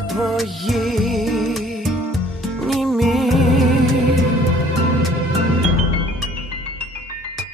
Твої німі?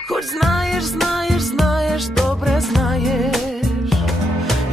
Хоч знаєш, знаєш, знаєш, добре знаєш,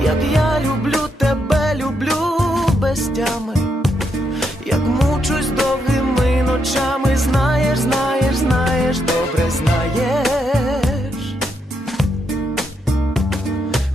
як я люблю тебе, люблю без тями, як мучусь довгими ночами, знаєш, знаєш, знаєш, добре знаєш.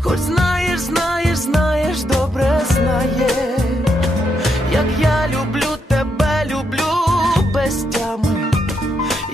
Хоч знаєш, знаєш,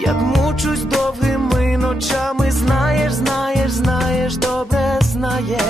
як мучусь довгими ночами, знаєш, знаєш, знаєш, добре знаєш.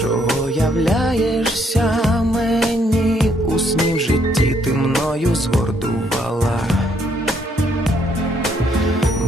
Чого являєшся мені у сні в житті ти мною згордувала?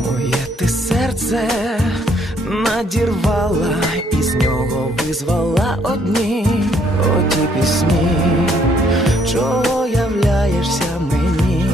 Моє ти серце надірвала, і з нього визвала оті пісні. Чого являєшся мені?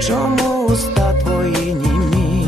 Чому уста твої німі?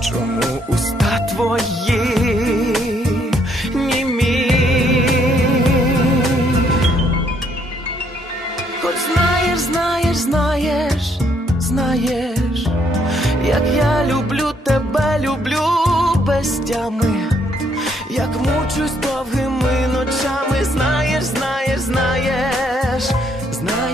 Чому уста твої